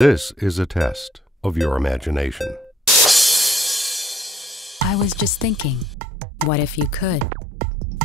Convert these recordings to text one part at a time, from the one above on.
This is a test of your imagination. I was just thinking, what if you could?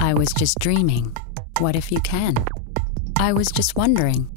I was just dreaming, what if you can? I was just wondering,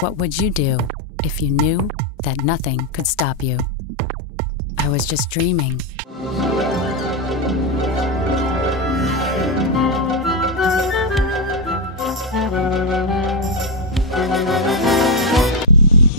what would you do if you knew that nothing could stop you? I was just dreaming.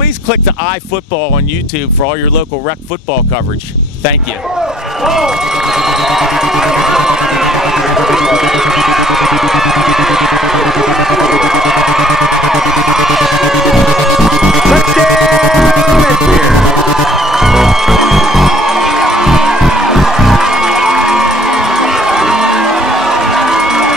Please click the iFootball on YouTube for all your local rec football coverage. Thank you.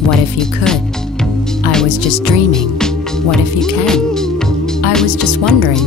What if you could? I was just dreaming, what if you can? I was just wondering,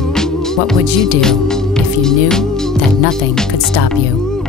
what would you do if you knew that nothing could stop you?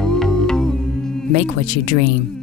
Make what you dream.